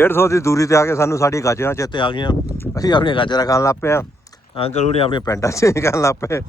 150 ਦੀ ਦੂਰੀ ਤੇ ਆ ਕੇ ਸਾਨੂੰ ਸਾਡੀ ਗਾਜਰਾਂ ਚੇਤੇ ਆ ਗਈਆਂ। ਅਸੀਂ ਆਪਣੀਆਂ ਗਾਜਰਾਂ ਖਾਣ ਲੱਗ ਪਏ ਆ। ਅੰਕਲ ਹੁਣੀ ਆਪਣੀਆਂ ਪੈਂਟਾਂ ਚੇਂਜ ਕਰਨ ਲੱਗ ਪਏ।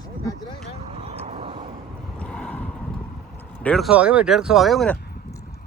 150 ਆ ਗਏ ਬਈ 150 ਆ ਗਏ ਹੋਗੇ ਨਾ?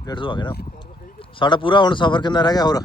150 ਆ ਗਏ ਨਾ। ਸਾਡਾ ਪੂਰਾ ਹੁਣ ਸਫ਼ਰ ਕਿੰਨਾ ਰਹਿ ਗਿਆ ਹੋਰ?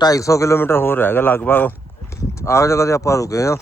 250 ਕਿਲੋਮੀਟਰ ਹੋਰ ਰਹਿ ਗਿਆ ਲਗਭਗ। ਆਹ ਜਗ੍ਹਾ ਤੇ ਆਪਾਂ ਰੁਕੇ ਆ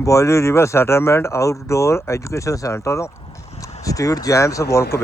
Boyle River Settlement Outdoor Education Centre, Street James Walk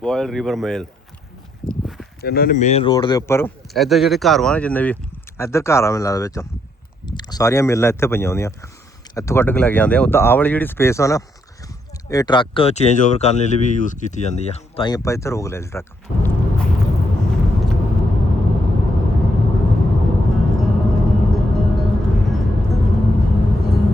Boyle River ਮੇਲ ਇਹਨਾਂ ਨੇ ਮੇਨ ਰੋਡ ਦੇ ਉੱਪਰ, ਇੱਧਰ ਜਿਹੜੇ ਘਰ ਵਾ ਨਾ ਜਿੰਨੇ ਵੀ, ਇੱਧਰ ਘਰ ਆ ਮੈਨੂੰ ਦੇ ਵਿੱਚ। ਸਾਰੀਆਂ ਮਿਲਾਂ ਇੱਥੇ ਪਈਆਂ ਹੁੰਦੀਆਂ। ਇੱਥੋਂ ਕੱਢ ਕੇ ਲੈ ਕੇ ਜਾਂਦੇ ਆ। ਉਦਾਂ ਆਹ ਵਾਲੀ ਜਿਹੜੀ ਸਪੇਸ ਆ ਨਾ, ਇਹ ਟਰੱਕ ਚੇਂਜ ਓਵਰ ਕਰਨ ਲਈ ਵੀ ਯੂਜ਼ ਕੀਤੀ ਜਾਂਦੀ ਆ। ਤਾਂ ਹੀ ਆਪਾਂ ਇੱਥੇ ਰੋਕ ਲਿਆ ਸੀ ਟਰੱਕ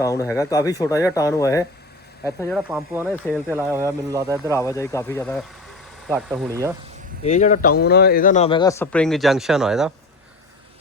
ਟਾਊਨ ਹੈਗਾ, ਕਾਫੀ ਛੋਟਾ ਜਿਹਾ ਟਾਊਨ ਹੈ ਇਹ। ਇੱਥੇ ਜਿਹੜਾ ਪੰਪ ਆ ਨਾ ਸੇਲ ਤੇ ਲਾਇਆ ਹੋਇਆ, ਮੈਨੂੰ ਲੱਗਦਾ ਇੱਧਰ ਆਵਾਜਾਈ ਕਾਫੀ ਜ਼ਿਆਦਾ ਘੱਟ ਹੋਣੀ ਆ। ਇਹ ਜਿਹੜਾ ਟਾਊਨ ਆ, ਇਹਦਾ ਨਾਮ ਹੈਗਾ ਸਪ੍ਰਿੰਗ ਜੰਕਸ਼ਨ ਆ ਇਹਦਾ।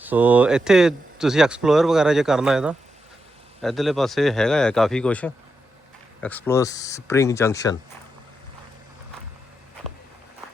ਸੋ ਇੱਥੇ ਤੁਸੀਂ ਐਕਸਪਲੋਰ ਵਗੈਰਾ ਜੇ ਕਰਨਾ ਇਹਦਾ, ਇੱਧਰਲੇ ਪਾਸੇ ਹੈਗਾ ਆ ਕਾਫੀ ਕੁਝ explore Springs Junction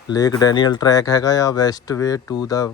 Lake Daniell track ਹੈਗਾ ਆ west way to the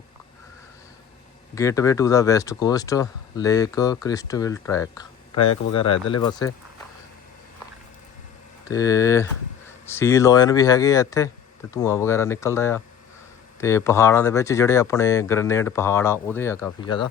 gateway to the West Coast Lake Christabel track track ਵਗੈਰਾ ਇਧਰਲੇ ਪਾਸੇ। ਤੇ ਸੀ ਲੋਇਨ ਵੀ ਹੈਗੇ ਆ ਇੱਥੇ, ਤੇ ਧੂਆਂ ਵਗੈਰਾ ਨਿਕਲਦਾ ਆ। ਤੇ ਪਹਾੜਾਂ ਦੇ ਵਿੱਚ ਜਿਹੜੇ ਆਪਣੇ ਗ੍ਰੇਨੇਡ ਪਹਾੜ ਆ, ਉਹਦੇ ਆ ਕਾਫੀ ਜ਼ਿਆਦਾ।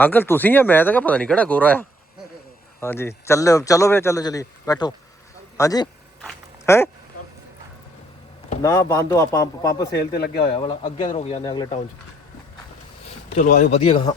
ਅੰਕਲ, ਤੁਸੀਂ ਆ? ਮੈਂ ਤਾਂ ਕਿਹਾ ਪਤਾ ਨਹੀਂ ਕਿਹੜਾ ਗੋਰਾ ਆ। ਹਾਂਜੀ, ਚੱਲੋ, ਚਲੋ ਵੇ ਚਲੋ ਚਲੀ ਬੈਠੋ। ਹਾਂਜੀ? ਹੈ? ਨਾ, ਬੰਦ ਹੋ, ਆ ਪੰਪ ਪੰਪ ਸੇਲ ਤੇ ਲੱਗਿਆ ਹੋਇਆ ਵਾਲਾ। ਅੱਗੇ ਰੁਕ ਜਾਂਦੇ ਅਗਲੇ ਟਾਊਨ 'ਚ। ਚਲੋ, ਆਜੋ, ਵਧੀਆ ਗਾ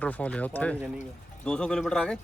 ਵਾਟਰਫਾਲ ਹੈ ਉੱਥੇ। 200 ਕਿਲੋਮੀਟਰ ਆ ਗਏ?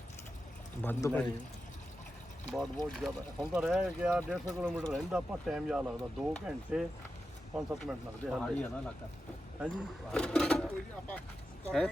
ਵੱਧ ਭਾਜੀ ਬਹੁਤ ਬਹੁਤ ਜ਼ਿਆਦਾ। ਹੈ। ਹੁਣ ਤਾਂ ਰਹਿ ਗਿਆ 150 ਕਿਲੋਮੀਟਰ ਰਹਿੰਦਾ ਆਪਾਂ ਟਾਈਮ ਜ਼ਿਆਦਾ ਲੱਗਦਾ 2 ਘੰਟੇ 5-7 ਮਿੰਟ ਲੱਗਦੇ ਪਹਾੜੀ ਆ ਨਾ ਇਲਾਕਾ। ਹਾਂਜੀ? ਹੈ?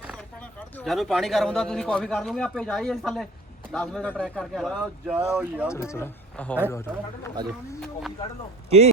ਜਦੋਂ ਪਾਣੀ ਗਰਮ ਹੁੰਦਾ ਤੁਸੀਂ ਕਾਫੀ ਕਰ ਲਓਗੇ ਆਪੇ ਜਾਈਏ ਥੱਲੇ। 10 ਵਜੇ ਦਾ ਟਰੈਕ ਕਰਕੇ ਆ ਜਾਓ। ਜਾਓ ਯਾਰ। ਆਹੋ ਆਜੋ ਆਜੋ ਆਜੋ ਕੀ?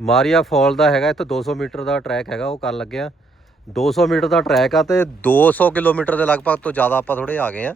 ਮਾਰੀਆ ਫਾਲ ਦਾ ਹੈਗਾ ਇੱਥੇ 200 ਮੀਟਰ ਦਾ ਟਰੈਕ ਹੈਗਾ ਉਹ ਕਰਨ ਲੱਗਿਆ 200 ਮੀਟਰ ਦਾ ਟਰੈਕ ਆ ਤੇ 200 ਕਿਲੋਮੀਟਰ ਦੇ ਲਗਭਗ ਤੋਂ ਜ਼ਿਆਦਾ ਆਪਾਂ ਥੋੜੇ ਆ ਗਏ ਆ।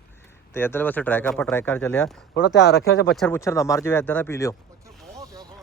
ਤੇ ਇੱਧਰਲੇ ਪਾਸੇ ਟਰੈਕ ਆਪਾਂ ਟਰੈਕ ਕਰਨ ਚੱਲਿਆ ਥੋੜਾ ਧਿਆਨ ਰੱਖਿਓ, ਜੇ ਮੱਛਰ ਮੁੱਛਰ ਨਾ ਮਰ ਜਾਵੇ ਇੱਦਾਂ ਨਾ ਪੀ ਲਿਓ।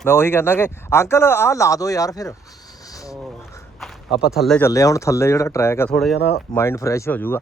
ਮੈਂ ਉਹੀ ਕਹਿੰਦਾ ਕਿ, ਅੰਕਲ ਆਹ ਲਾ ਦਿਓ ਯਾਰ ਫਿਰ। ਆਪਾਂ ਥੱਲੇ ਚੱਲੇ ਆ, ਹੁਣ ਥੱਲੇ ਜਿਹੜਾ ਟਰੈਕ ਆ ਥੋੜਾ ਜਿਹਾ ਨਾ ਮਾਈਂਡ ਫਰੈਸ਼ ਹੋ ਜਾਊਗਾ।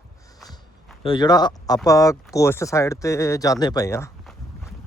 ਜਿਹੜਾ ਆਪਾਂ ਕੋਸਟ ਸਾਈਡ ਤੇ ਜਾਂਦੇ ਪਏ ਆ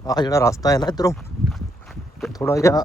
ਆ ਜਿਹੜਾ ਰਸਤਾ ਹੈ ਨਾ ਇਧਰੋਂ ਥੋੜਾ ਜਿਹਾ,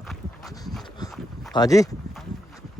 ਹਾਂਜੀ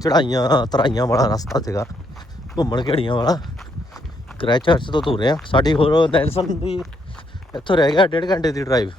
ਚੜਾਈਆਂ ਤਰਾਈਆਂ ਵਾਲਾ ਰਸਤਾ ਸੀਗਾ। ਘੁੰਮਣ ਘੇੜੀਆਂ ਵਾਲਾ। ਕ੍ਰੈਚਰਸ ਤੋਂ ਤੁਰੇ ਆ ਸਾਡੀ ਹੋਰ ਨੈਲਸਨ ਦੀ ਇੱਥੋਂ ਰਹਿ ਗਿਆ ਡੇਢ ਘੰਟੇ ਦੀ ਡਰਾਈਵ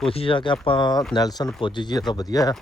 ਕੋਸ਼ਿਸ਼ ਆ ਕਿ ਆਪਾਂ ਨੈਲਸਨ ਪੁੱਜ ਜੀ ਤਾਂ ਵਧੀਆ ਆ।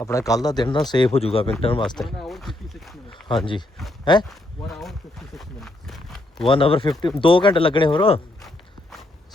ਆਪਣਾ ਕੱਲ ਦਾ ਦਿਨ ਨਾ ਸੇਫ ਹੋ ਜਾਊਗਾ ਵਿੰਟਰ ਵਾਸਤੇ। 1 ਆਵਰ 56 ਮਿੰਟ ਹਾਂਜੀ। ਹੈ? 1 ਆਵਰ 56 ਮਿੰਟ 1 ਆਵਰ 50 2 ਘੰਟੇ ਲੱਗਣੇ ਹੋਰ।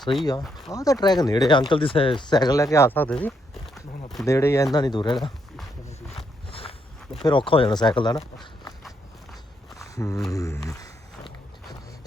ਸਹੀ ਆ। ਆਹ ਤਾਂ ਟਰੈਕ ਨੇੜੇ ਅੰਕਲ ਦੀ ਸਾਈ- ਸਾਈਕਲ ਲੈ ਕੇ ਆ ਸਕਦੇ ਸੀ। ਨੇੜੇ ਆ ਇੰਨਾ ਨਹੀਂ ਦੂਰ ਹੈਗਾ। ਫਿਰ ਔਖਾ ਹੋ ਜਾਣਾ ਸਾਈਕਲ ਦਾ ਨਾ। ਹੂੰ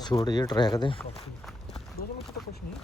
ਛੋਟੇ ਜਿਹੇ ਟਰੈਕ ਦੇ ਦੋਨੋਂ ਵਿੱਚ ਤਾਂ ਕੁਝ ਨਹੀਂ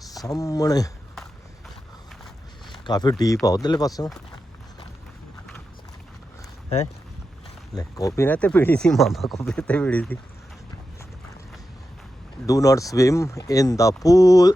ਸਾਹਮਣੇ ਕਾਫੀ ਡੀਪ ਆ ਉਧਰਲੇ ਪਾਸੋਂ ਹੈ ਲੈ ਕਾਫੀ ਨਾ ਤੇ ਪੀੜੀ ਸੀ ਮਾਮਾ ਕਾਫੀ ਤੇ ਪੀੜੀ ਸੀ do not swim in the pool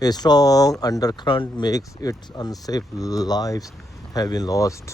a strong undercurrent makes it unsafe lives have been lost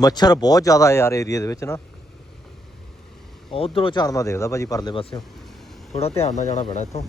ਮੱਛਰ ਬਹੁਤ ਜ਼ਿਆਦਾ ਯਾਰ ਏਰੀਆ ਦੇ ਵਿੱਚ ਨਾ। ਉਧਰੋਂ ਝਰਨਾ ਦੇਖਦਾ ਭਾਜੀ ਪਰਲੇ ਪਾਸਿਓਂ। ਥੋੜਾ ਧਿਆਨ ਨਾਲ ਜਾਣਾ ਪੈਣਾ ਇੱਥੋਂ।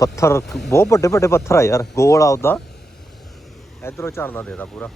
ਪੱਥਰ, ਬਹੁਤ ਵੱਡੇ ਵੱਡੇ ਪੱਥਰ ਆ ਯਾਰ, ਗੋਲ ਆ ਉਹਦਾ। ਇਧਰੋਂ ਝਰਨਾ ਦੇਦਾ ਪੂਰਾ।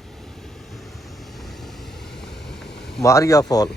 ਮਾਰੀਆ ਫਾਲ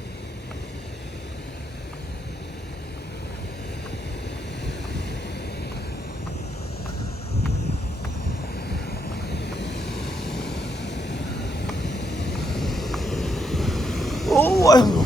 ਉਹ ਵਾਹਿਗੁਰੂ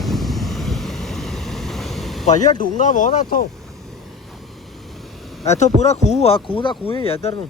ਭਾਈ ਇਹ ਡੂੰਗਾ ਬਹੁਤ ਆ ਇੱਥੋਂ। ਇੱਥੋਂ ਪੂਰਾ ਖੂਹ ਆ ਖੂਹ ਦਾ ਖੂਹ ਹੀ ਆ ਇੱਧਰ ਨੂੰ।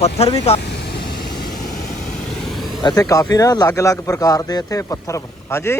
ਪੱਥਰ ਵੀ ਕਾ ਇੱਥੇ ਕਾਫੀ ਨਾ ਅਲੱਗ-ਅਲੱਗ ਪ੍ਰਕਾਰ ਦੇ ਇੱਥੇ ਪੱਥਰ ਹਾਂਜੀ?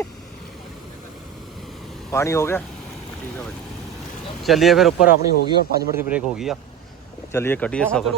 ਪਾਣੀ ਹੋ ਗਿਆ। ਠੀਕ ਹੈ ਭਾਈ। ਚੱਲੀਏ ਫਿਰ ਉੱਪਰ ਆਪਣੀ ਹੋ ਗਈ ਹੁਣ 5 ਮਿੰਟ ਦੀ ਬ੍ਰੇਕ ਹੋ ਗਈ ਆ। ਚੱਲੀਏ ਕੱਢੀਏ ਸਫ਼ਰ।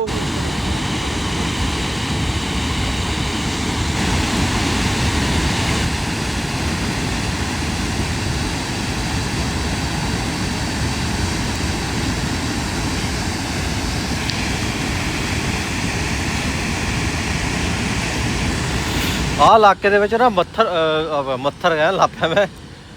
ਆਹ ਇਲਾਕੇ ਦੇ ਵਿੱਚ ਨਾ ਮੱਥਰ ਅਹ, ਮੱਥਰ ਕਹਿਣ ਲੱਗ ਪਿਆ ਮੈਂ।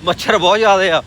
ਮੱਛਰ ਬਹੁਤ ਜ਼ਿਆਦੇ ਆ।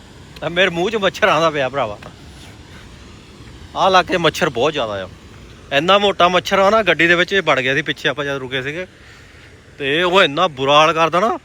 ਆਹ ਮੇਰੇ ਮੂੰਹ 'ਚ ਮੱਛਰ ਆਉਂਦਾ ਪਿਆ ਭਰਾਵਾ। ਆਹ ਇਲਾਕੇ 'ਚ ਮੱਛਰ ਬਹੁਤ ਜ਼ਿਆਦਾ ਆ। ਇੰਨਾ ਮੋਟਾ ਮੱਛਰ ਆ ਨਾ ਗੱਡੀ ਦੇ ਵਿੱਚ ਇਹ ਵੜ ਗਿਆ ਸੀ ਪਿੱਛੇ ਆਪਾਂ ਜਦ ਰੁਕੇ ਸੀਗੇ। ਤੇ ਉਹ ਇੰਨਾ ਬੁਰਾ ਹਾਲ ਕਰਦਾ ਨਾ।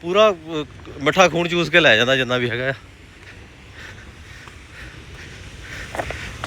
ਪੂਰਾ ਅਹ, ਮਿੱਠਾ ਖੂਨ ਚੂਸ ਕੇ ਲੈ ਜਾਂਦਾ ਜਿੰਨਾ ਵੀ ਹੈਗਾ ਆ।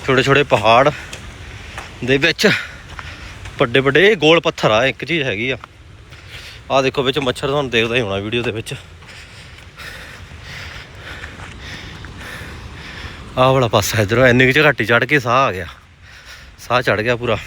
ਛੋਟੇ ਛੋਟੇ ਪਹਾੜ ਦੇ ਵਿੱਚ। ਵੱਡੇ ਵੱਡੇ, ਇਹ ਗੋਲ ਪੱਥਰ ਆ, ਇੱਕ ਚੀਜ਼ ਹੈਗੀ ਆ। ਆ ਦੇਖੋ ਵਿੱਚ ਮੱਛਰ ਤੁਹਾਨੂੰ ਦੇਖਦਾ ਹੀ ਹੋਣਾ ਵੀਡੀਓ ਦੇ ਵਿੱਚ। ਆਹ ਵਾਲਾ ਪਾਸਾ ਇਧਰੋਂ, ਇੰਨੀ ਕੁ ਚ ਘਾਟੀ ਚੜ ਕੇ ਸਾਹ ਆ ਗਿਆ। ਸਾਹ ਚੜ ਗਿਆ ਪੂਰਾ।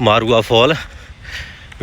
ਮਾਰੂਆ ਫਾਲ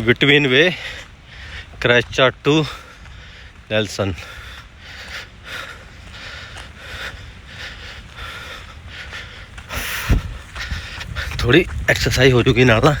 ਬਿਟਵੀਨ ਵੇ, ਕ੍ਰੈਚਾ ਟੂ, ਨੈਲਸਨ। ਥੋੜੀ ਐਕਸਰਸਾਈਜ਼ ਹੋ ਜੂਗੀ ਨਾਲ ਤਾਂ।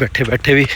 ਬੈਠੇ ਬੈਠੇ ਵੀ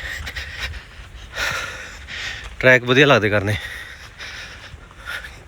ਟਰੈਕ ਵਧੀਆ ਲੱਗਦੇ ਕਰਨੇ।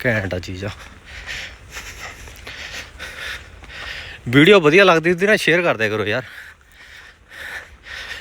ਘੈਂਟ ਆ ਚੀਜ਼ ਆ। ਵੀਡੀਓ ਵਧੀਆ ਲੱਗਦੀ ਤੇ ਨਾ ਸ਼ੇਅਰ ਕਰ ਕਰੋ ਯਾਰ।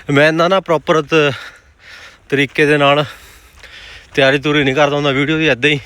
ਮੈਂ ਨਾ ਨਾ ਪ੍ਰੋਪਰ ਤਰੀਕੇ ਦੇ ਨਾਲ ਤਿਆਰੀ ਤੂਰੀ ਨਹੀਂ ਕਰਦਾ ਹੁੰਦਾ ਵੀਡੀਓ ਦੀ ਐਦਾਂ ਹੀ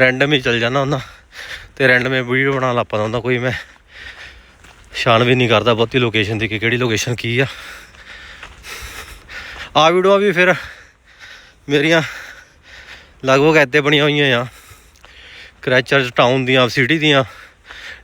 ਰੈਂਡਮ ਹੀ ਚੱਲ ਜਾਂਦਾ ਹੁੰਦਾ। ਤੇ ਰੈਂਡਮ ਹੀ ਵੀਡੀਓ ਬਣਾ ਲਾ ਪਾਉਂਦਾ ਹੁੰਦਾ ਕੋਈ ਮੈਂ। ਛਾਣ ਵੀ ਨਹੀਂ ਕਰਦਾ ਬਹੁਤੀ ਲੋਕੇਸ਼ਨ ਦੀ ਕਿ ਕਿਹੜੀ ਲੋਕੇਸ਼ਨ ਕੀ ਆ। ਆ ਵੀਡੀਓ ਵੀ ਫਿਰ ਮੇਰੀਆਂ ਲਗਭਗ ਇੱਥੇ ਬਣੀਆਂ ਹੋਈਆਂ ਆ। ਕ੍ਰੈਚਰਸ ਟਾਊਨ ਦੀਆਂ ਸਿਟੀ ਦੀਆਂ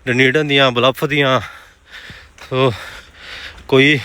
ਡਨੀਡਨ ਦੀਆਂ ਬਲੱਫ ਦੀਆਂ। ਸੋ ਕੋਈ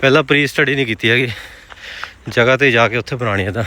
ਪਹਿਲਾਂ ਪ੍ਰੀ ਸਟੱਡੀ ਨਹੀਂ ਕੀਤੀ ਹੈਗੀ। ਜਗ੍ਹਾ ਤੇ ਜਾ ਕੇ ਉੱਥੇ ਬਣਾਉਣੀ ਹੈ ਤਾਂ।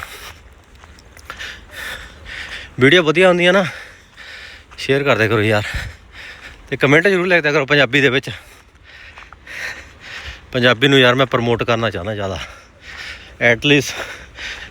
ਵੀਡੀਓ ਵਧੀਆ ਹੁੰਦੀਆਂ ਨਾ ਸ਼ੇਅਰ ਕਰਦੇ ਕਰੋ ਯਾਰ। ਤੇ ਕਮੈਂਟ ਜ਼ਰੂਰ ਲਿਖਦਿਆ ਕਰੋ ਪੰਜਾਬੀ ਦੇ ਵਿੱਚ। ਪੰਜਾਬੀ ਨੂੰ ਯਾਰ ਮੈਂ ਪ੍ਰਮੋਟ ਕਰਨਾ ਚਾਹੁੰਦਾ ਜ਼ਿਆਦਾ। ਐਟਲੀਸਟ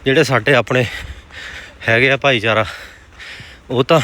ਜਿਹੜੇ ਸਾਡੇ ਆਪਣੇ ਹੈਗੇ ਆ ਭਾਈਚਾਰਾ, ਉਹ ਤਾਂ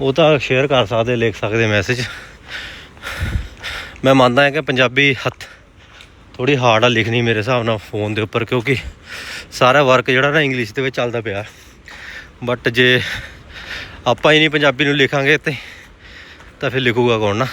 ਉਹ ਤਾਂ ਸ਼ੇਅਰ ਕਰ ਸਕਦੇ, ਲਿਖ ਸਕਦੇ ਮੈਸੇਜ ਮੈਂ ਮੰਨਦਾ ਹਾਂ ਕਿ ਪੰਜਾਬੀ ਹੱਥ ਥੋੜੀ ਹਾਰਡ ਆ ਲਿਖਣੀ ਮੇਰੇ ਹਿਸਾਬ ਨਾਲ ਫੋਨ ਦੇ ਉੱਪਰ, ਕਿਉਂਕਿ ਸਾਰਾ ਵਰਕ ਜਿਹੜਾ ਨਾ ਇੰਗਲਿਸ਼ ਦੇ ਵਿੱਚ ਚੱਲਦਾ ਪਿਆ। ਬਟ ਜੇ ਆਪਾਂ ਹੀ ਨਹੀਂ ਪੰਜਾਬੀ ਨੂੰ ਲਿਖਾਂਗੇ ਤੇ ਤਾਂ ਫਿਰ ਲਿਖੂਗਾ ਕੌਣ ਨਾ?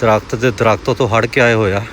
ਦਰਖਤ ਦੇ ਦਰਖਤੋਂ ਤੋਂ ਹੜ ਕੇ ਆਏ ਹੋਇਆ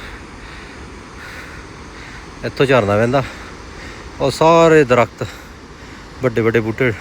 ਇੱਥੋਂ ਝਰਨਾ ਵਹਿੰਦਾ। ਉਹ ਸਾਰੇ ਦਰਖਤ ਵੱਡੇ ਵੱਡੇ ਬੂਟੇ।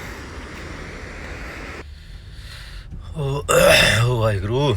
ਓ ਵਾਹਿਗੁਰੂ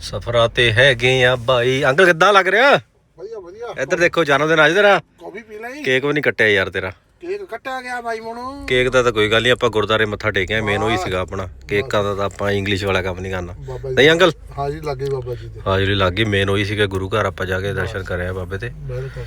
ਸਫਰਾਂ ਤੇ ਹੈਗੇ ਆ ਬਾਈ। ਅੰਕਲ ਕਿੱਦਾਂ ਲੱਗ ਰਿਹਾ? ਵਧੀਆ ਵਧੀਆ। ਇੱਧਰ ਦੇਖੋ ਜਨਮ ਦਿਨ ਅੱਜ ਤੇਰਾ ਕਾਫੀ ਪੀ ਲਈ? ਕੇਕ ਵੀ ਨਹੀਂ ਕੱਟਿਆ ਯਾਰ ਤੇਰਾ। ਕੇਕ ਕੱਟਿਆ ਗਿਆ ਬਾਈ ਮੋਨੂੰ ਕੇਕ ਦਾ ਤਾਂ ਕੋਈ ਗੱਲ ਨਹੀਂ ਆਪਾਂ ਗੁਰਦਾਰੇ ਮੱਥਾ ਟੇਕਿਆ ਮੇਨ ਉਹੀ ਸੀਗਾ ਆਪਣਾ। ਕੇਕਾਂ ਦਾ ਤਾਂ ਆਪਾਂ ਇੰਗਲਿਸ਼ ਵਾਲਾ ਕੰਮ ਨਹੀਂ ਕਰਨਾ। ਬਾਬਾ ਜੀ ਨਹੀਂ ਅੰਕਲ? ਹਾਜ਼ਰੀ ਲੱਗੇ ਬਾਬਾ ਜੀ ਦੇ। ਹਾਜ਼ਰੀ ਲੱਗ ਮੇਨ ਉਹੀ ਸੀਗਾ ਗੁਰੂ ਘਰ ਆਪਾਂ ਜਾ ਕੇ ਦਰਸ਼ਨ ਕਰਿਆ ਬਾਬੇ ਤੇ। ਵੈਲਕਮ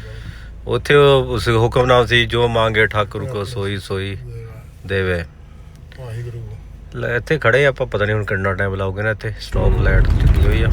ਉੱਥੇ ਉਹ ਉਸ ਹੁਕਮਨਾਮ ਸੀ ਜੋ ਮੰਗੇ ਠਾਕੁਰ ਕੋ ਸੋਈ ਸੋਈ ਦੇਵੇ। ਵਾਹਿਗੁਰੂ। ਲੈ ਇੱਥੇ ਖੜੇ ਆਪਾਂ ਪਤਾ ਨਹੀਂ ਹੁਣ ਕਿੰਨਾ ਟਾਈਮ ਲਾਉਗੇ ਨਾ ਇੱਥੇ। ਸਟਾਪ ਲਾਈਟ ਚੱਕੀ ਹੋਈ ਆ।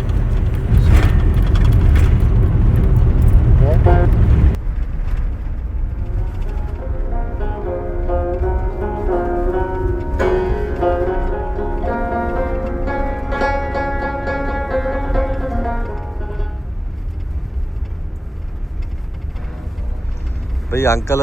ਬਈ ਅੰਕਲ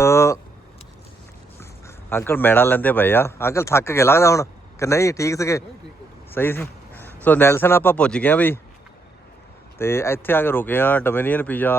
ਅੰਕਲ ਮੈੜਾ ਲੈਂਦੇ ਪਏ ਆ। ਅੰਕਲ ਥੱਕ ਕੇ ਲੱਗਦਾ ਹੁਣ ਕਿ ਨਹੀਂ? ਠੀਕ ਸੀਗੇ? ਸਹੀ ਸੀ। ਸੋ ਨੈਲਸਨ ਆਪਾਂ ਪੁੱਜ ਗਏ ਆ ਬਈ। ਤੇ ਇੱਥੇ ਆ ਕੇ ਰੁਕੇ ਆ ਡੋਮਿਨੀਅਨ ਪੀਜ਼ਾ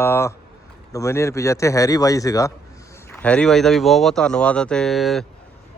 ਡੋਮੀਨੀਅਨ ਪੀਜ਼ਾ ਇੱਥੇ ਹੈਰੀ ਬਾਈ ਸੀਗਾ। ਹੈਰੀ ਬਾਈ ਦਾ ਵੀ ਬਹੁਤ ਬਹੁਤ ਧੰਨਵਾਦ ਤੇ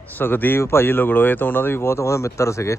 ਸੁਖਦੀਪ ਭਾਈ ਲਗੜੋਏ ਤੋਂ ਉਹਨਾਂ ਦੇ ਵੀ ਬਹੁਤ ਉਹਨਾਂ ਦੇ ਮਿੱਤਰ ਸੀਗੇ।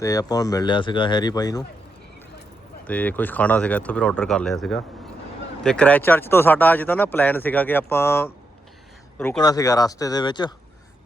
ਤੇ ਆਪਾਂ ਮਿਲ ਲਿਆ ਸੀਗਾ ਹੈਰੀ ਬਾਈ ਨੂੰ। ਤੇ ਕੁਝ ਖਾਣਾ ਸੀਗਾ ਇੱਥੋਂ ਫਿਰ ਆਰਡਰ ਕਰ ਲਿਆ ਸੀਗਾ। ਤੇ ਕ੍ਰੈਚ ਚਰਚ ਤੋਂ ਸਾਡਾ ਅੱਜ ਤਾਂ ਨਾ ਪਲਾਨ ਸੀਗਾ ਕਿ ਆਪਾਂ ਰੁਕਣਾ ਸੀਗਾ ਰਸਤੇ ਦੇ ਵਿੱਚ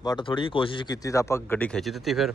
ਬਟ ਥੋੜੀ ਜਿਹੀ ਕੋਸ਼ਿਸ਼ ਕੀਤੀ ਤਾਂ ਆਪਾਂ ਗੱਡੀ ਖਿੱਚ ਦਿੱਤੀ ਫਿਰ।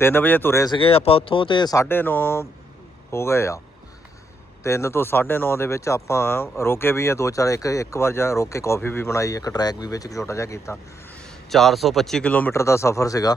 3 ਵਜੇ ਤੁਰੇ ਸੀਗੇ, ਆਪਾਂ ਉੱਥੋਂ ਤੇ 9:30 ਹੋ ਗਏ ਆ। 3 ਤੋਂ 9:30 ਦੇ ਵਿੱਚ ਆਪਾਂ ਰੋਕੇ ਵੀ ਆ, ਦੋ ਚਾਰ, ਇੱਕ ਇੱਕ ਵਾਰ ਜਾ ਰੋਕ ਕੇ ਕਾਫੀ ਵੀ ਬਣਾਈ, ਇੱਕ ਟਰੈਕ ਵੀ ਵਿੱਚ ਛੋਟਾ ਜਿਹਾ ਕੀਤਾ। 425 ਕਿਲੋਮੀਟਰ ਦਾ ਸਫ਼ਰ ਸੀਗਾ,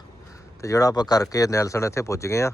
ਤੇ ਜਿਹੜਾ ਆਪਾਂ ਕਰਕੇ ਨੈਲਸਨ ਇੱਥੇ ਪੁੱਜ ਗਏ ਆ।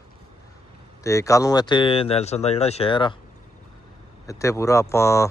ਤੇ ਕੱਲ ਨੂੰ ਇੱਥੇ ਨੈਲਸਨ ਦਾ ਜਿਹੜਾ ਸ਼ਹਿਰ ਆ ਇੱਥੇ ਪੂਰਾ ਆਪਾਂ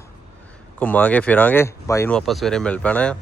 ਘੁੰਮਾਂਗੇ ਫਿਰਾਂਗੇ। ਬਾਈ ਨੂੰ ਆਪਾਂ ਸਵੇਰੇ ਮਿਲ ਪੈਣਾ ਆ।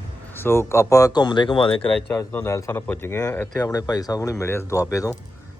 ਸੋ ਆਪਾਂ ਘੁੰਮਦੇ ਘੁਮਾਦੇ ਕ੍ਰੈਚ ਚਾਰਜ ਤੋਂ ਨੈਲਸਨ ਪੁੱਜ ਗਏ ਆ। ਇੱਥੇ ਆਪਣੇ ਭਾਈ ਸਾਹਿਬ ਨੂੰ ਮਿਲੇ ਆ ਦੁਆਬੇ ਤੋਂ।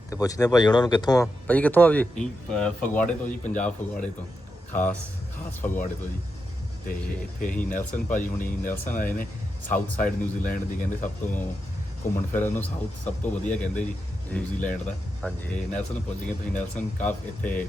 ਤੇ ਪੁੱਛਦੇ ਭਾਈ ਉਹਨਾਂ ਨੂੰ ਕਿੱਥੋਂ ਆ? ਭਾਈ ਕਿੱਥੋਂ ਆ ਜੀ ਫਗਵਾੜੇ ਤੋਂ ਜੀ ਪੰਜਾਬ ਫਗਵਾੜੇ ਤੋਂ। ਖਾਸ ਖਾਸ ਫਗਵਾੜੇ ਤੋਂ ਜੀ। ਤੇ ਇੱਥੇ ਹੀ ਨੈਲਸਨ ਭਾਜੀ ਹੁਣੀ ਨੈਲਸਨ ਆਏ ਨੇ। ਸਾਊਥ ਸਾਈਡ ਨਿਊਜ਼ੀਲੈਂਡ ਦੀ ਕਹਿੰਦੇ ਸਭ ਤੋਂ ਘੁੰਮਣ ਫਿਰਨ ਨੂੰ ਸਾਊਥ ਸਭ ਤੋਂ ਵਧੀਆ ਕਹਿੰਦੇ ਜੀ ਨਿਊਜ਼ੀਲੈਂਡ ਦਾ। ਹਾਂਜੀ। ਨੈਲਸਨ ਪੁੱਜ ਗਏ ਤੁਸੀਂ ਨੈਲਸਨ ਕਾਫ ਇੱਥੇ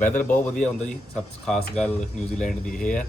ਵੈਦਰ ਬਹੁਤ ਵਧੀਆ ਹੁੰਦਾ ਜੀ। ਸਭ ਤੋਂ ਖਾਸ ਗੱਲ ਨਿਊਜ਼ੀਲੈਂਡ ਦੀ ਇਹ ਹੈ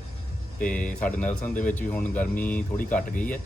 ਤੇ ਸਾਡੇ ਨੈਲਸਨ ਦੇ ਵਿੱਚ ਵੀ ਹੁਣ ਗਰਮੀ ਥੋੜੀ ਘਟ ਗਈ ਹੈ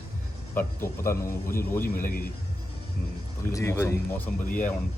ਪਰ ਧੁੱਪ ਤੁਹਾਨੂੰ ਰੋਜ਼ ਰੋਜ਼ ਹੀ ਮਿਲੇਗੀ ਜੀ। ਹਮ, ਜੀ ਭਾਜੀ। ਮੌਸਮ ਵਧੀਆ ਹੈ ਹੁਣ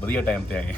ਵਧੀਆ ਟਾਈਮ ਤੇ ਆਏ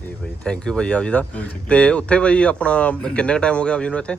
ਜੀ ਭਾਈ ਥੈਂਕ ਯੂ ਭਾਈ ਆਪ ਜੀ ਦਾ। ਤੇ ਉੱਥੇ ਭਾਈ ਆਪਣਾ ਕਿੰਨੇ ਕ ਟਾਈਮ ਹੋ ਗਿਆ ਆਪ ਜੀ ਨੂੰ ਇੱਥੇ?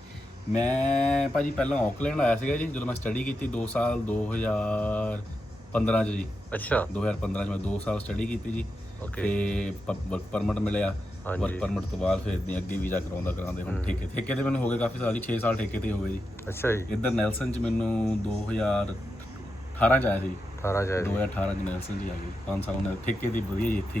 ਮੈਂ ਭਾਜੀ ਪਹਿਲਾਂ ਆਕਲੈਂਡ ਆਇਆ ਸੀਗਾ ਜੀ ਜਦੋਂ ਮੈਂ ਸਟੱਡੀ ਕੀਤੀ 2 ਸਾਲ 2015 ਚ ਜੀ। ਅੱਛਾ। 2015 ਚ ਮੈਂ 2 ਸਾਲ ਸਟੱਡੀ ਕੀਤੀ ਜੀ। Okay. ਤੇ ਵਰਕ ਪਰਮਿਟ ਮਿਲਿਆ। ਵਰਕ ਪਰਮਿਟ ਤੋਂ ਬਾਅਦ ਫਿਰ ਇਦਾਂ ਅੱਗੇ ਵੀਜ਼ਾ ਕਰਾਉਂਦਾ ਕਰਾਉਂਦੇ ਹੁਣ ਠੇਕੇ ਠੇਕੇ ਤੇ ਮੈਨੂੰ ਹੋ ਗਏ ਕਾਫੀ ਸਾਲ ਜੀ 6 ਸਾਲ ਠੇਕੇ ਤੇ ਹੋ ਗਏ ਜੀ। ਅੱਛਾ ਜੀ। ਇੱਧਰ ਨੈਲਸਨ ਚ ਮੈਨੂੰ 2018 ਚ ਆਇਆ ਸੀ। 18 ਜਾਇ 2018 ਚ ਨੈਲਸਨ ਜੀ ਆ ਗਈ 5 ਸਾਲ ਉਹਨੇ ਠੇਕੇ ਦੀ ਵਧੀਆ ਜੀ ਇੱਥੇ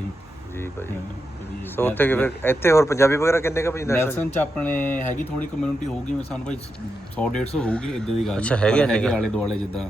ਜੀ ਭਾਈ। ਸੋ ਉੱਥੇ ਕਿ ਫਿਰ ਇੱਥੇ ਹੋਰ ਪੰਜਾਬੀ ਵਗੈਰਾ ਕਿੰਨੇ ਕ ਭਾਈ ਨੈਲਸਨ? ਚ ਆਪਣੇ ਹੈਗੀ ਥੋੜੀ ਕਮਿਊਨਿਟੀ ਹੋਊਗੀ ਮੈਂ ਸਾਨੂੰ ਭਾਈ 100 150 ਹੋਊਗੀ ਇਦਾਂ ਦੀ ਗੱਲ ਅੱਛਾ, ਹੈਗੇ। ਆਲੇ ਦੁਆਲੇ ਜਿੱਦਾਂ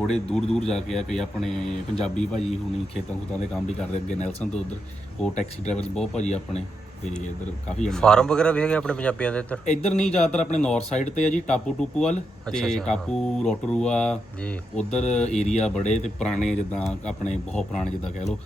ਥੋੜੇ ਦੂਰ ਦੂਰ ਜਾ ਕੇ ਆ ਕਈ ਆਪਣੇ ਪੰਜਾਬੀ ਭਾਜੀ ਹੁਣੀ ਖੇਤਾਂ ਖੁਤਾਂ ਦੇ ਕੰਮ ਵੀ ਕਰਦੇ ਅੱਗੇ ਨੈਲਸਨ ਤੋਂ ਉਧਰ ਹੋਰ ਟੈਕਸੀ ਡਰਾਈਵਰਸ ਬਹੁਤ ਭਾਜੀ ਆਪਣੇ ਤੇ ਇਧਰ ਕਾਫੀ ਜਣੇ। ਫਾਰਮ ਵਗੈਰਾ ਵੀ ਹੈਗੇ ਆਪਣੇ ਪੰਜਾਬੀਆਂ ਦੇ ਇੱਧਰ? ਇੱਧਰ ਨਹੀਂ ਜ਼ਿਆਦਾਤਰ ਆਪਣੇ ਨਾਰਥ ਸਾਈਡ ਤੇ ਆ ਜੀ ਟਾਪੂ ਟੂਪੂ ਵੱਲ ਤੇ ਟਾਪੂ ਰੋਟਰੂਆ ਜੀ। ਉਧਰ ਏਰੀਆ ਬੜੇ ਤੇ ਪੁਰਾਣੇ ਜਿੱਦਾਂ ਆਪਣੇ ਬਹੁਤ ਪੁਰਾਣੇ ਜਿੱਦਾਂ ਕਹਿ ਲਓ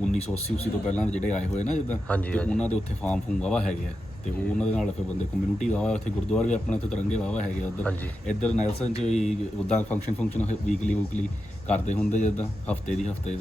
1980 80 ਤੋਂ ਪਹਿਲਾਂ ਜਿਹੜੇ ਆਏ ਹੋਏ ਨਾ ਜਿੱਦਾਂ ਤੇ ਉਹਨਾਂ ਦੇ ਉੱਥੇ ਫਾਰਮ ਫੂਮ ਵਾਵਾ ਹੈਗੇ ਆ। ਤੇ ਉਹ ਉਹਨਾਂ ਦੇ ਨਾਲ ਫਿਰ ਬੰਦੇ ਕਮਿਊਨਿਟੀ ਵਾਵਾ ਉੱਥੇ ਗੁਰਦੁਆਰਾ ਵੀ ਆਪਣੇ ਉੱਥੇ ਤਿਰੰਗੇ ਵਾਵਾ ਹੈਗੇ ਉਧਰ। ਹਾਂਜੀ। ਇੱਧਰ ਨੈਲਸਨ ਚ ਵੀ ਉਦਾਂ ਫੰਕਸ਼ਨ ਫੰਕਸ਼ਨ ਵੀਕਲੀ ਵੀਕਲੀ ਕਰਦੇ ਹੁੰਦੇ ਜਿੱਦਾਂ ਹਫ਼ਤੇ ਦੀ ਹਫ਼ਤੇ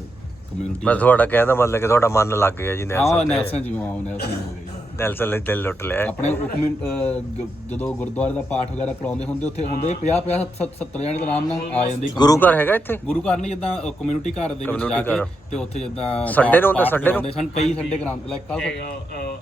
ਕਮਿਊਨਿਟੀ ਮੈਂ ਤੁਹਾਡਾ ਕਹਿਣ ਦਾ ਮਤਲਬ ਕਿ ਤੁਹਾਡਾ ਮਨ ਲੱਗ ਗਿਆ ਜੀ ਹਾਂ ਨੈਲਸਨ ਨੈਲਸਨ ਜੀ ਹਾਂ ਨੈਲਸਨ ਹੋ ਗਏ ਨੈਲਸਨ ਲਈ ਦਿਲ ਲੁੱਟ ਲਿਆ। ਆਪਣੇ ਅਹ ਗ- ਜਦੋਂ ਗੁਰਦੁਆਰੇ ਦਾ ਪਾਠ ਵਗੈਰਾ ਕਰਾਉਂਦੇ ਹੁੰਦੇ ਉੱਥੇ ਹੁੰਦੇ 50 50 70 ਜਣੇ ਤਾਂ ਆਰਾਮ ਨਾਲ ਆ ਜਾਂਦੇ ਗੁਰੂ ਘਰ ਹੈਗਾ ਇੱਥੇ? ਗੁਰੂ ਘਰ ਨਹੀਂ ਜਿੱਦਾਂ ਕਮਿਊਨਿਟੀ ਘਰ ਦੇ ਵਿੱਚ ਜਾ ਕੇ ਤੇ ਉੱਥੇ ਜਿੱਦਾਂ Sunday ਨੂੰ ਹੁੰਦਾ, ਪਾਠ Sunday ਨੂੰ? ਕਰਾਉਂਦੇ ਸਨ ਕਈ ਸੰਡੇ ਕਰਾਉਂਦੇ ਲਾਈਕ ਕੱਲ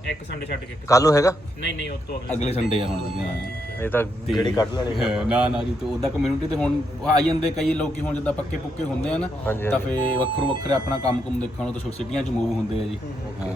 ਇੱਕ ਸੰਡੇ ਛੱਡ ਕੇ। ਕੱਲ ਨੂੰ ਹੈਗਾ? ਨਹੀਂ ਨਹੀਂ ਉਹ ਤੋਂ ਅਗਲੇ ਅਗਲੇ ਸੰਡੇ ਆ ਹੁਣ ਜੀ ਹਾਂ ਇਹ ਤਾਂ ਜਿਹੜੀ ਕੱਢ ਲੈਣੀ ਹਾਂ, ਨਾ ਨਾ ਜੀ ਤੇ ਉਹਦਾ ਕਮਿਊਨਿਟੀ ਤੇ ਹੁਣ ਆ ਜਾਂਦੇ ਕਈ ਲੋਕੀ ਹੁਣ ਜਿੱਦਾਂ ਪੱਕੇ ਪੁੱਕੇ ਹੁੰਦੇ ਆ ਨਾ ਹਾਂਜੀ, ਤਾਂ ਫੇ ਵੱਖਰੋ ਵੱਖਰੇ ਆਪਣਾ ਕੰਮ ਕੁਮ ਦੇਖਣ ਨੂੰ ਤਾਂ ਛੋਟੀ ਸਿਟੀਆਂ 'ਚ ਮੂਵ ਹੁੰਦੇ ਆ ਜੀ। ਹਾਂ।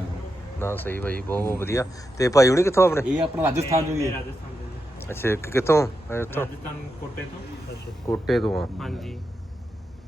ਨਾ ਸਹੀ ਭਾਈ ਬਹੁਤ ਬਹੁਤ ਵਧੀਆ। ਤੇ ਭਾਈ ਹੁਣੀ ਕਿੱਥੋਂ ਆਪਣੇ? ਇਹ ਆਪਣਾ ਰਾਜਸਥਾਨ ਜੋ ਹੀ ਹੈ। ਰਾਜਸਥਾਨ ਦੇ ਅੱਛਾ ਕਿ- ਕਿੱਥੋਂ? ਇੱਥੋਂ? ਰਾਜਸਥਾਨ ਕੋਟੇ ਤੋਂ। ਕੋਟੇ ਤੋਂ ਆ। ਹਾਂਜੀ।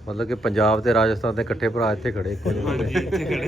ਮਤਲਬ ਕਿ ਪੰਜਾਬ ਤੇ ਰਾਜਸਥਾਨ ਦੇ ਇਕੱਠੇ ਭਰਾ ਇੱਥੇ ਖੜੇ ਇੱਕੋ ਜਿਹੇ ਹਾਂਜੀ ਇੱਥੇ ਖੜੇ।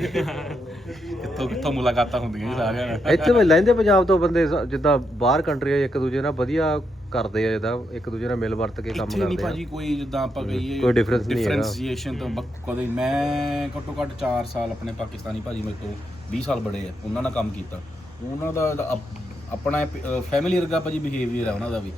ਕਿੱਥੋਂ ਕਿੱਥੋਂ ਮੁਲਾਕਾਤਾਂ ਹੁੰਦੀਆਂ ਜੀ ਸਾਰਿਆਂ। ਨਾਲ ਇੱਥੇ ਵੀ ਲੈਂਦੇ ਪੰਜਾਬ ਤੋਂ ਬੰਦੇ ਸ- ਜਿੱਦਾਂ ਬਾਹਰ ਕੰਟਰੀ ਆ ਇੱਕ ਦੂਜੇ ਨਾਲ ਵਧੀਆ ਕਰਦੇ ਆ ਜਿੱਦਾਂ ਇੱਕ ਦੂਜੇ ਨਾਲ ਮਿਲ ਵਰਤ ਕੇ ਕੰਮ ਇੱਥੇ ਨਹੀਂ ਕਰਦੇ ਆ। ਭਾਜੀ ਕੋਈ ਜਿੱਦਾਂ ਆਪਾਂ ਕਹੀਏ ਕੋਈ difference ਨਹੀਂ ਹੈਗਾ। differentiation ਤਾਂ ਬਕ- ਕਦੇ ਮੈਂ ਘੱਟੋ ਘੱਟ 4 ਸਾਲ ਆਪਣੇ ਪਾਕਿਸਤਾਨੀ ਭਾਜੀ ਮੇਰੇ ਤੋਂ 20 ਸਾਲ ਬੜੇ ਆ ਉਹਨਾਂ ਨਾਲ ਕੰਮ ਕੀਤਾ। ਉਹਨਾਂ ਦਾ ਅਪ- ਆਪਣਾ ਫੈਮਿਲੀ ਵਰਗਾ ਭਾਜੀ ਬਿਹੇਵੀਅਰ ਹੈ ਉਹਨਾਂ ਦਾ ਵੀ।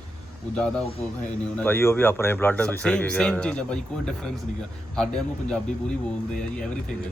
ਉਹ ਜ਼ਿਆਦਾ ਉਹ ਕੋਈ ਹੈ ਨਹੀਂ ਉਹਨਾਂ ਭਾਈ ਉਹ ਵੀ ਆਪਣੇ ਬਲੱਡ ਵਿਛੜ ਸੇਮ ਕੇ ਸੇਮ ਗਿਆ। ਚੀਜ਼ ਹੈ ਭਾਜੀ ਕੋਈ ਡਿਫਰੈਂਸ ਨਹੀਂਗਾ ਸਾਡੇ ਵਾਂਗੂ ਪੰਜਾਬੀ ਪੂਰੀ ਬੋਲਦੇ ਆ ਜੀ ਐਵਰੀਥਿੰਗ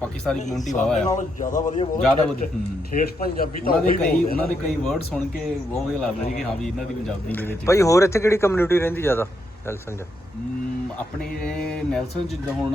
ਪਾਕਿਸਤਾਨੀ ਕਮਿਊਨਿਟੀ ਵਾਵਾ ਆ ਨਾਲ ਜ਼ਿਆਦਾ ਵਧੀਆ ਬੋਲਦਾ ਜ਼ਿਆਦਾ ਵਧੀਆ ਹੂੰ। ਠੇਠ ਪੰਜਾਬੀ ਤਾਂ ਉਹਨਾਂ ਦੇ ਕਈ ਉਹਨਾਂ ਦੇ ਕਈ ਵਰਡ ਸੁਣ ਕੇ ਬਹੁਤ ਵਧੀਆ ਲੱਗਦਾ ਜੀ ਕਿ ਹਾਂ ਵੀ ਇਹਨਾਂ ਦੀ ਪੰਜਾਬੀ ਦੇ ਵਿੱਚ ਭਾਈ ਹੋਰ ਇੱਥੇ ਕਿਹੜੀ ਕਮਿਊਨਿਟੀ ਰਹਿੰਦੀ ਜ਼ਿਆਦਾ ਨੈਲਸਨ ਹਮ, ਆਪਣੇ ਨੈਲਸਨ ਜਿੱਦਾਂ ਹੁਣ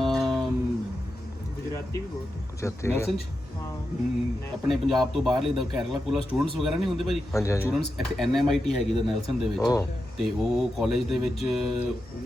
ਗੁਜਰਾਤੀ ਵੀ ਬਹੁਤ ਇੱਥੇ ਨੈਲਸਨ ਚ ਹਾਂ। ਆਪਣੇ ਪੰਜਾਬ ਤੋਂ ਬਾਹਰਲੇ ਦਾ ਕੇਰਲਾ ਕੋਲਾ ਸਟੂਡੈਂਟਸ ਵਗੈਰਾ ਨਹੀਂ ਹੁੰਦੇ ਭਾਜੀ? ਹਾਂਜੀ ਹਾਂਜੀ। ਸਟੂਡੈਂਟਸ ਇੱਥੇ ਐਨਐਮਆਈਟੀ ਹੈਗੀ ਦਾ ਨੈਲਸਨ ਦੇ ਵਿੱਚ। ਤੇ ਉਹ ਕਾਲਜ ਦੇ ਵਿੱਚ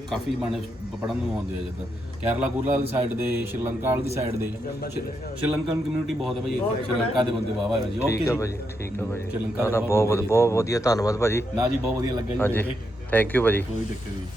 ਕਾਫੀ ਮਾਣੇ ਪੜਨ ਨੂੰ ਆਉਂਦੇ ਆ ਜਿੱਦਾਂ। ਕੇਰਲਾ ਕੋਲਾ ਵਾਲੀ ਸਾਈਡ ਦੇ ਸ਼੍ਰੀਲੰਕਾ ਵਾਲੀ ਸਾਈਡ ਦੇ। ਸ਼੍ਰੀ- ਸ਼੍ਰੀਲੰਕਨ ਕਮਿਊਨਿਟੀ ਬਹੁਤ ਹੈ ਭਾਜੀ। ਇੱਥੇ ਸ਼੍ਰੀਲੰਕਾ ਦੇ ਬੰਦੇ ਵਾਵਾ ਹੈ ਜੀ। ਓਕੇ ਠੀਕ ਹੈ ਜੀ। ਭਾਜੀ ਠੀਕ ਹੈ ਭਾਜੀ। ਸ਼੍ਰੀਲੰਕਾ ਨਾ ਬਹੁਤ ਵਧੀਆ ਬਹੁਤ ਵਧੀਆ ਧੰਨਵਾਦ ਭਾਜੀ। ਨਾ ਜੀ ਬਹੁਤ ਵਧੀਆ ਲੱਗਾ ਜੀ ਮਿਲ ਹਾਂਜੀ ਕੇ। ਥੈਂਕ ਯੂ ਭਾਜੀ। ਕੋਈ ਚੱਕਰ ਨਹੀਂ।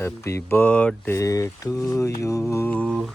ਹੈਪੀ ਬਰਥਡੇ ਟੂ ਯੂ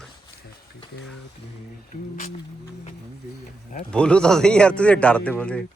ਬੋਲੋ ਤਾਂ ਸਹੀ ਯਾਰ ਤੁਸੀਂ ਡਰਦੇ ਬੋਲੇ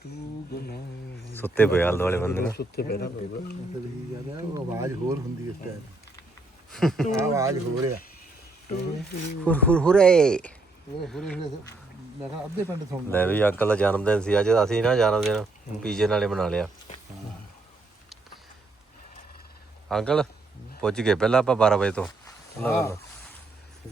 ਸੁੱਤੇ ਪਏ ਆਲ ਵਾਲੇ ਬੰਦੇ ਨੇ। ਸੁੱਤੇ ਪੈਣਾ ਪਊਗਾ ਆਵਾਜ਼ ਹੋਰ ਹੁੰਦੀ ਇਸ ਟਾਈਮ ਆਵਾਜ਼ ਹੋ ਰਿਹਾ ਹੁਰ ਹੁਰ ਹੁਰੇ। ਉਹ ਹੁਰੇ ਮੈਂ ਕਿਹਾ ਅੱਧੇ ਪਿੰਡ ਸੁਣ ਲੈ ਵੀ ਅੰਕਲ ਦਾ ਜਨਮ ਦਿਨ ਸੀ ਅੱਜ ਅਸੀਂ ਨਾ ਜਨਮ ਦਿਨ ਪੀਜੇ ਨਾਲੇ ਬਣਾ ਲਿਆ। ਅੰਕਲ? ਪੁੱਜ ਗਏ ਪਹਿਲਾਂ ਆਪਾਂ 12 ਵਜੇ ਤੋਂ।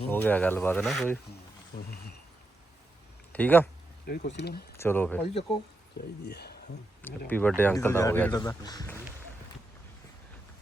ਹੋ। ਗਿਆ ਗੱਲਬਾਤ ਨਾ ਕੋਈ? ਠੀਕ ਆ? ਇਹ ਕੁਰਸੀ ਲੈ ਚਲੋ ਫਿਰ। ਭਾਈ ਚੱਕੋ। ਹੈਪੀ ਬਰਥਡੇ ਅੰਕਲ ਦਾ ਹੋ ਗਿਆ।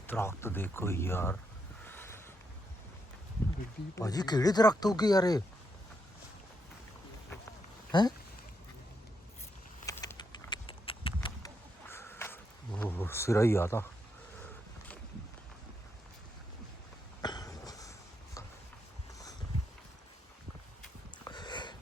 ਦਰਖਤ ਦੇਖੋ ਯਾਰ। ਭਾਜੀ ਕਿਹੜੇ ਦਰਖਤ ਹੋ ਗਏ ਯਾਰ ਇਹ? ਹੈ? ਉਹ ਸਿਰਾ ਹੀ ਆਦਾ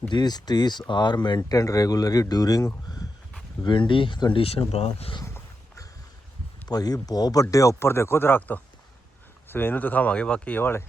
These trees are maintained regularly during windy condition. ਬਰਾ ਭਾਜੀ ਬਹੁਤ ਵੱਡੇ ਉੱਪਰ ਦੇਖੋ ਦਰਖਤ। ਸਵੇਰ ਨੂੰ ਦਿਖਾਵਾਂਗੇ ਬਾਕੀ ਇਹ ਵਾਲੇ।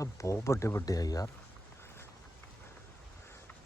ਆ ਬਹੁਤ ਵੱਡੇ ਵੱਡੇ ਆ ਯਾਰ।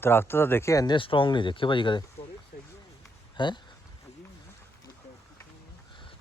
ਦਰਖਤ ਤਾਂ ਦੇਖੇ ਇੰਨੇ ਸਟਰੋਂਗ ਨਹੀਂ ਦੇਖੇ ਭਾਜੀ ਕਦੇ। ਹੈ?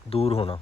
ਦੂਰ ਹੋਣਾ।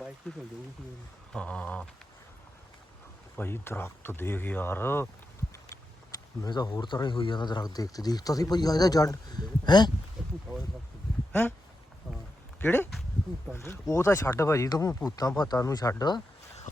ਬਾਈਕ ਤੇ ਚੱਲ ਜਾਊਗੀ ਹਾਂ। ਭਾਈ ਦਰਖਤ ਦੇਖ ਯਾਰ। ਮੈਂ ਤਾਂ ਹੋਰ ਤਰ੍ਹਾਂ ਹੀ ਹੋਈ ਜਾਂਦਾ ਦਰਖਤ ਦੇਖਤੇ ਦੇਖਤਾ ਸੀ ਭਾਈ ਇਹਦਾ ਜੜ ਹੈ? ਹੈ? ਕਿਹੜੇ? ਉਹ ਤਾਂ ਛੱਡ ਭਾਜੀ ਤੂੰ ਭੂਤਾਂ ਭਾਤਾਂ ਨੂੰ ਛੱਡ।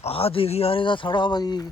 ਆਹ ਦੇਖ ਯਾਰ ਇਹਦਾ ਥੜਾ ਭਾਜੀ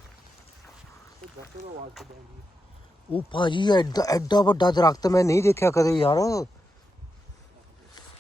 ਉਹ ਭਾਜੀ ਐਡਾ ਐਡਾ ਵੱਡਾ ਦਰਖਤ ਮੈਂ ਨਹੀਂ ਦੇਖਿਆ ਕਦੇ ਯਾਰ।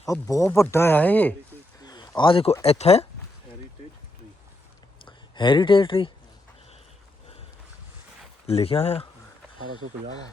ਆ ਬਹੁਤ ਵੱਡਾ ਆ ਇਹ। ਆ ਦੇਖੋ ਇੱਥੇ। ਹੈਰੀਟੇਜ ਟਰੀ ਲਿਖਿਆ ਹੋਇਆ? 1850 ਦਾ।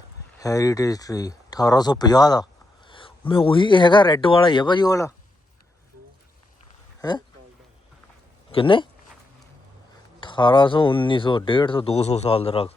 ਹੈਰੀਟੇਜ ਟਰੀ 1850 ਦਾ। ਮੈਂ ਉਹੀ ਇਹ ਹੈਗਾ ਰੈੱਡ ਵਾਲਾ ਹੀ ਆ ਭਾਜੀ ਉਹ ਵਾਲਾ। ਹੈ? ਕਿੰਨੇ? 1800 1900 150 200 ਸਾਲ ਦਾ ਰਖ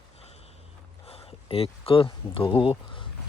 1 2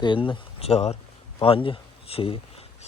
3 4 5 6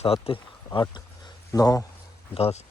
7 8 9 10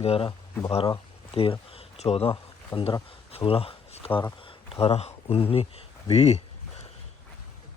11 12 13 14 15 16 17 18 19 20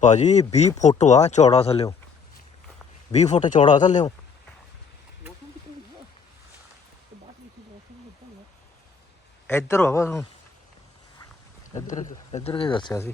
ਭਾਜੀ 20 ਫੁੱਟ ਆ ਚੌੜਾ ਥੱਲਿਓ। 20 ਫੁੱਟ ਚੌੜਾ ਥੱਲਿਓ। ਇੱਧਰ ਆ ਬਸ ਹੁਣ। ਇੱਧਰ ਇੱਧਰ ਕੀ ਦੱਸਿਆ ਸੀ?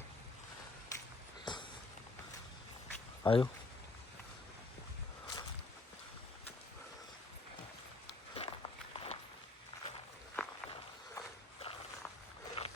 ਆਇਓ।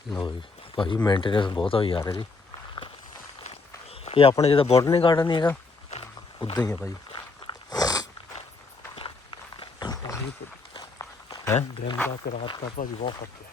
ਲੋ ਜੀ। ਭਾਜੀ ਮੇਨਟੇਨੈਂਸ ਬਹੁਤ ਹੋ ਯਾਰ ਇਹਦੀ ਇਹ ਆਪਣੇ ਜਿਹਦਾ ਬੋਟਨੀ ਗਾਰਡਨ ਨਹੀਂ ਹੈਗਾ ਉਦਾਂ ਹੀ ਹੈ ਭਾਈ ਹੈ? ਦਿਨ ਦਾ ਤੇ ਰਾਤ ਦਾ ਭਾਜੀ ਬਹੁਤ ਫ਼ਰਕ ਹੈ।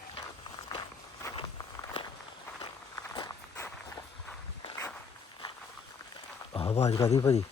ਆਵਾਜ਼ ਕਾਦੀ ਭਾਜੀ?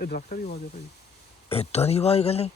ਇਹ ਦਰਖਤਾਂ ਦੀ ਆਵਾਜ਼ ਹੈ ਭਾਜੀ। ਇਦਾਂ ਦੀ ਆਵਾਜ਼ ਗੱਲ ਨਹੀਂ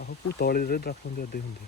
ਆਹੋ ਭੂਤਾਂ ਵਾਲੇ ਜਿਹੜੇ ਦਰਖਤ ਹੁੰਦੇ ਅੱਦੇ ਹੁੰਦੇ।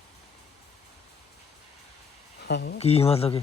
ਹਾਂ ਕੀ ਮਤਲਬ ਕਿ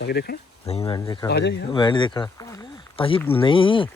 ਆ ਕੇ ਦੇਖਣਾ? ਨਹੀਂ ਮੈਂ ਨਹੀਂ ਦੇਖਣਾ ਆ ਜਾ ਭਾਜੀ, ਯਾਰ। ਮੈਂ ਨਹੀਂ ਦੇਖਣਾ। ਭਾਜੀ ਨਹੀਂ।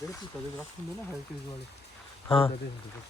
ਜਿਹੜੇ ਭੂਤਾਂ ਦੇ ਦਰਖਤ ਹੁੰਦੇ ਨਾ ਹੈਰੀਟੇਜ ਵਾਲੇ ਹਾਂ। ਅੱਦੇ ਹੁੰਦੇ ਭਾਜੀ।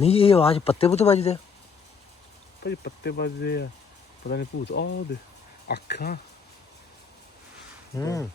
ਨਹੀਂ ਇਹ ਆਵਾਜ਼ ਪੱਤੇ ਪੁੱਤੇ ਵੱਜਦੇ ਆ? ਭਾਜੀ ਪੱਤੇ ਵੱਜਦੇ ਆ। ਪਤਾ ਨਹੀਂ ਭੂਤ ਆਹ ਦੇ ਅੱਖਾਂ। ਹੂੰ।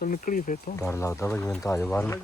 ਚਲ ਨਿਕਲੀ ਫੇਰ ਤੋਂ। ਡਰ ਲੱਗਦਾ ਭਾਜੀ ਮੈਨੂੰ ਤਾਂ ਆ ਜਾ ਬਾਹਰ ਨੂੰ।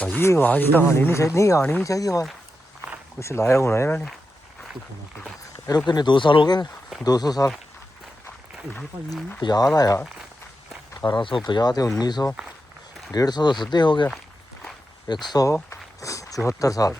ਭਾਜੀ ਇਹ ਆਵਾਜ਼ ਤਾਂ ਆਣੀ ਨਹੀਂ ਚਾਹੀਦੀ। ਨਹੀਂ ਆਣੀ ਨਹੀਂ ਚਾਹੀਦੀ ਆਵਾਜ਼। ਕੁਛ ਲਾਇਆ ਹੋਣਾ ਇਹਨਾਂ ਨੇ। ਇਹਨੂੰ ਕਿੰਨੇ 2 ਸਾਲ ਹੋ ਗਏ 200 ਸਾਲ। ਇਹ ਭਾਜੀ 50 ਦਾ ਆ 1850 ਤੇ 1900 150 ਤਾਂ ਸਿੱਧੇ ਹੋ ਗਿਆ। 174 ਸਾਲ।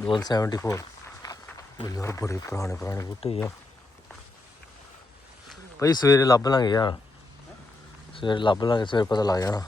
174 ਉਹ ਯਾਰ ਬੜੇ ਪੁਰਾਣੇ ਪੁਰਾਣੇ ਬੂਟੇ ਆ। ਭਾਈ ਸਵੇਰੇ ਲੱਭ ਲਾਂਗੇ ਯਾਰ। ਸਵੇਰੇ ਲੱਭ ਲਾਂਗੇ ਸਵੇਰੇ ਪਤਾ ਲੱਗ ਜਾਣਾ।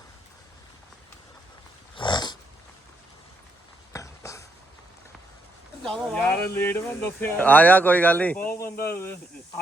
ਯਾਰ ਲੇਟ ਮੈਂ ਦੱਸਿਆ। ਆ ਜਾ ਕੋਈ ਗੱਲ ਨਹੀਂ ਬਹੁਤ ਬੰਦਾ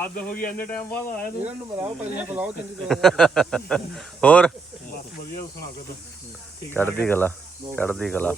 ਹੱਦ ਹੋ ਗਈ ਇੰਨੇ ਟਾਈਮ ਬਾਅਦ ਆਇਆ ਤੂੰ। ਇਹਨਾਂ ਨੂੰ ਮਰਾਓ ਭਾਈ ਬੁਲਾਓ ਚੰਗੀ ਤਰ੍ਹਾਂ। ਹੋਰ? ਬਸ ਵਧੀਆ ਸੁਣਾ ਕੇ ਤੂੰ ਚੜਦੀ ਗਲਾ ਚੜਦੀ ਗਲਾ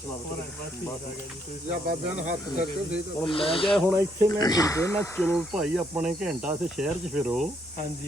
ਜਾਂ ਬਾਬਿਆਂ ਨੂੰ ਹੱਥ ਕਰਕੇ ਦੇ ਹੁਣ ਮੈਂ ਕਿਹਾ ਹੁਣ ਇੱਥੇ ਮੈਂ ਨਾ ਚਲੋ ਭਾਈ ਆਪਣੇ ਘੰਟਾ ਤੇ ਸ਼ਹਿਰ 'ਚ ਫਿਰੋ। ਹਾਂਜੀ।